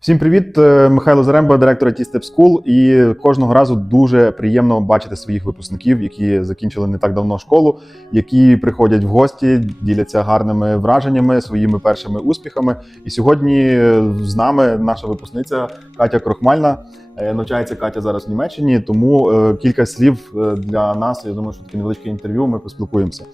Всім привіт, Е, Михайло Заремба, директор IT Step School. І кожного разу дуже приємно бачити своїх випускників, які закінчили не так давно школу, які приходять в гості, діляться гарними враженнями, своїми першими успіхами. І сьогодні е, з нами наша випускниця Катя Крохмальна. Е, Навчається Катя зараз в Німеччині, тому е, кілька слів е, для нас. Я думаю, що таке невеличке інтерв'ю. Ми поспілкуємося.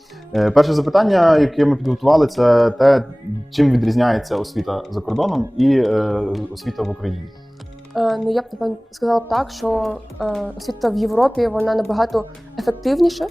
Перше запитання, яке ми підготували, це те, чим відрізняється освіта за кордоном і освіта в Україні. Ну, я б напевно сказала б так, що освіта в Європі вона набагато ефективніша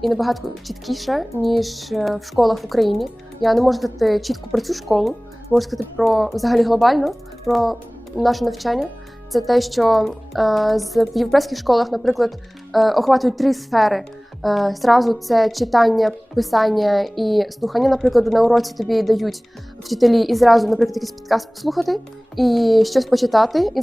і набагато чіткіша, ніж в школах в Україні. Я не можу сказати чітко про цю школу, можу сказати про взагалі глобально про наше навчання. Це те, що е, з в європейських школах, наприклад, е, охватують три сфери. Е, Зразу це читання, писання і слухання. Наприклад, на уроці тобі дають вчителі і зразу, наприклад, якийсь підказ послухати і щось почитати, і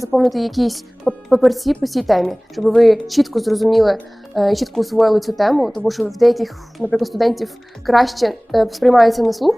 заповнити якісь пап- папірці по цій темі, щоб ви чітко зрозуміли е, і чітко усвоїли цю тему, тому що в деяких, наприклад, студентів краще е, сприймається на слух,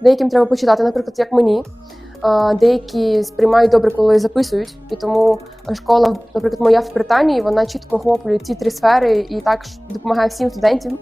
деяким треба почитати, наприклад, як мені. Деякі сприймають добре, коли записують, і тому школа, наприклад, моя в Британії, вона чітко охоплює ці три сфери і так допомагає всім студентам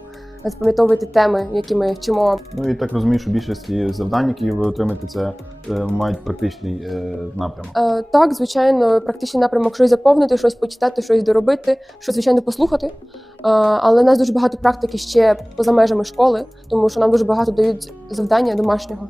запам'ятовувати теми, які ми вчимо Ну і так розумію, що більшість завдань, які ви отримаєте, це е, мають практичний е, напрямок. Е, Так, звичайно, практичний напрямок щось заповнити, щось почитати, щось доробити, щось, звичайно, послухати. Але у нас дуже багато практики ще поза межами школи, тому що нам дуже багато дають завдання домашнього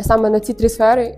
саме на ці три сфери.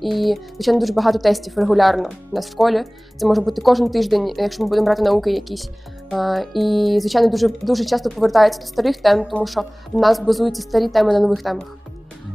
І, звичайно, дуже багато тестів регулярно у нас в школі. Це може бути кожен тиждень, якщо ми будемо брати науки якісь. Е, І, звичайно, дуже дуже часто повертається до старих тем, тому що в нас базуються старі теми на нових темах.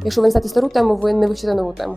Якщо ви не знаєте стару тему, ви не вивчите нову тему.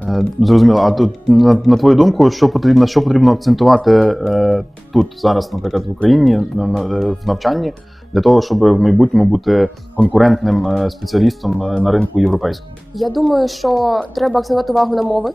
Е, Зрозуміло. А тут на, на твою думку, що потрібно, що потрібно акцентувати е, тут зараз, наприклад, в Україні на, на, е, в навчанні для того, щоб в майбутньому бути конкурентним е, спеціалістом на ринку європейському? Я думаю, що треба акцентувати увагу на мови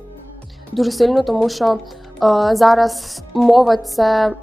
дуже сильно, тому що е, зараз мова це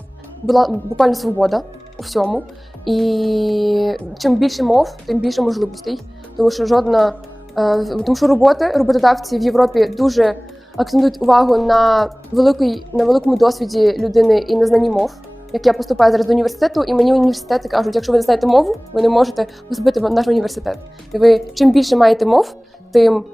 була буквально свобода у всьому. І чим більше мов, тим більше можливостей. Тому що жодна е, тому що роботи роботодавці в Європі дуже акцентують увагу на великій на великому досвіді людини і на знанні мов. Як я поступаю зараз до університету, і мені університети кажуть, якщо ви не знаєте мову, ви не можете поступити в наш університет. І ви чим більше маєте мов, тим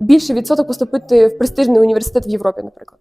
більше відсоток поступити в престижний університет в Європі, наприклад.